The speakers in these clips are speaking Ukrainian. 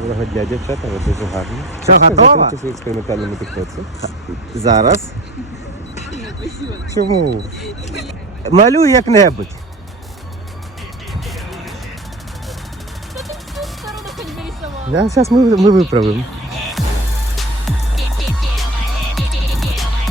Доброго дня, дівчата, ви дуже гарні. Що, готова? На експериментальному тіктоці. Зараз. Чому? Малюй як-небудь. Да, зараз ми, ми виправимо.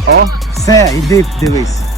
О, все, іди дивись.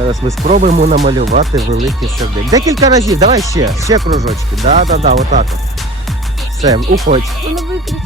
Зараз ми спробуємо намалювати велике сердечко. Декілька разів, давай ще, ще кружочки. Да, да, да, отак. Все, уходь.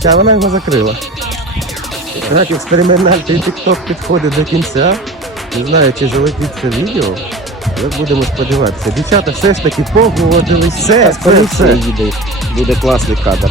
Та вона його закрила. Так, експериментальний тікток підходить до кінця. Не знаю, чи залетить це відео. Як будемо сподіватися. Дівчата все ж таки погодились. Все, все, все. їде. Буде класний кадр.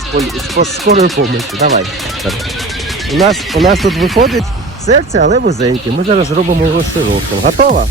З полі- з скорою помощью. Давай. Так. У нас, у нас тут виходить серце, але вузеньке. Ми зараз зробимо його широким. Готова?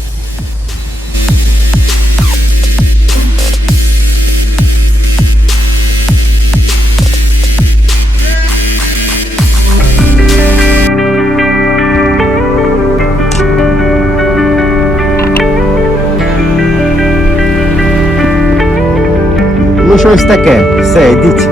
Ну, щось таке. Все, йдіть.